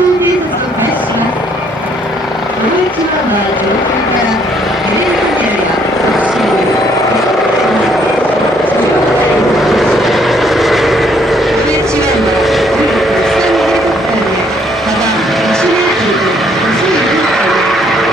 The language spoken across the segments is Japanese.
空偵察を開始しますらヘレナンデアやソシー貿易湾は本国国産ヘリコプターで幅1メートルと54メートルです。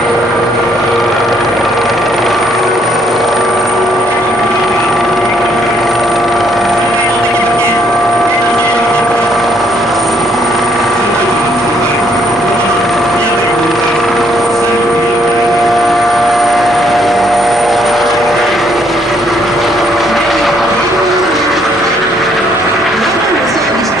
ドローンを装備した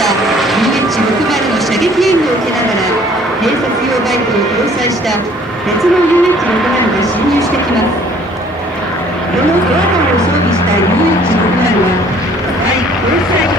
UH-60 の射撃援護を受けながら警察用バイクを搭載した別の遊園地の区間が侵入してきます。このドアガンを装備した遊園地の区間は対交際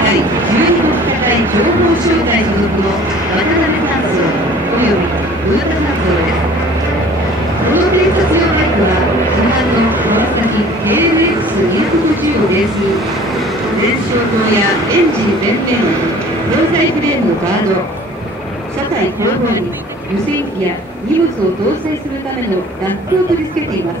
機や荷物を搭載するためのラックを取り付けています。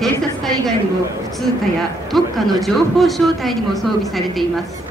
偵察隊以外にも普通科や特化の情報小隊にも装備されています。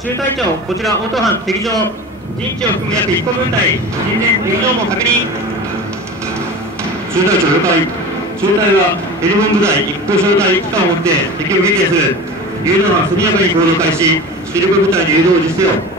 中隊長、こちら応答班敵情陣地を含む約1個分隊人前敵情も確認。中隊長了解。中隊はヘリ本部隊一行小隊期間をもって敵を撃破する。誘導班速やかに行動開始。主力部隊の誘導を実施せよ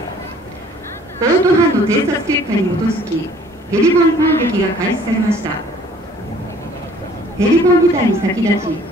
オート班の偵察結果に基づきヘリボン攻撃が開始されました。ヘリボン部隊に先立ち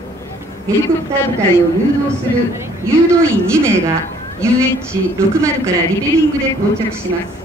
ヘリコプター部隊を誘導する誘導員2名が UH-60 からリペリングで到着します。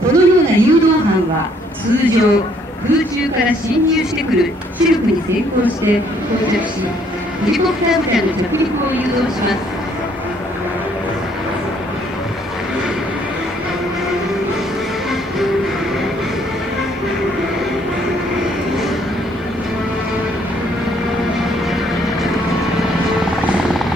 このような誘導班は通常空中から侵入してくる主力に先行して到着しヘリコプター部隊の着陸を誘導します。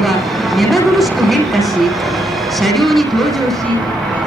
が目まぐるしく変化し車両に登場し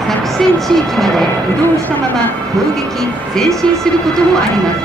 作戦地域まで移動したまま攻撃前進することもあります。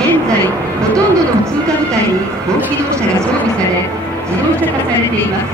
現在ほとんどの通過部隊に高機動車が装備され自動車化されています。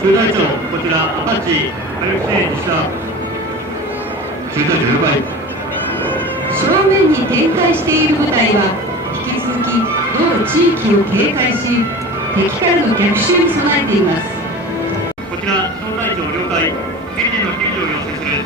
中隊長、こちらアパッチ火力支援中隊長了解。正面に展開している部隊は地域を警戒し敵からの逆襲に備えています。こちら小隊長了解ヘリでの救助を要請する。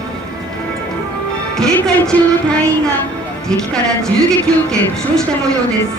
警戒中の隊員が敵から銃撃を受け負傷した模様です。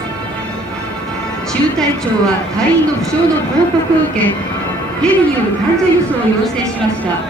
中隊長は隊員の負傷の報告を受けヘリによる患者輸送を要請しました。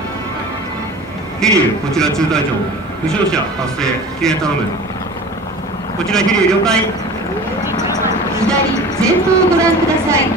飛龍こちら中隊長。負傷者発生救援頼むこちら飛龍了解左前方をご覧ください。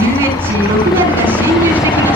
遊園地6番が進入時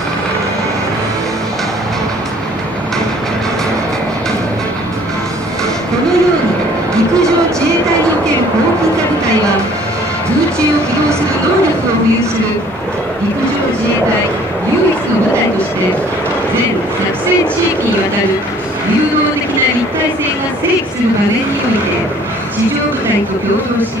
にわたる流動的な立体性が正規する場面において地上部隊と平等し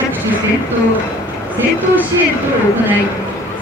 各種戦闘戦闘支援等を行い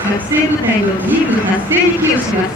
作戦部隊の任務達成に寄与します。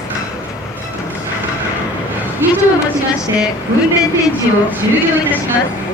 以上をもちまして訓練展示を終了いたします。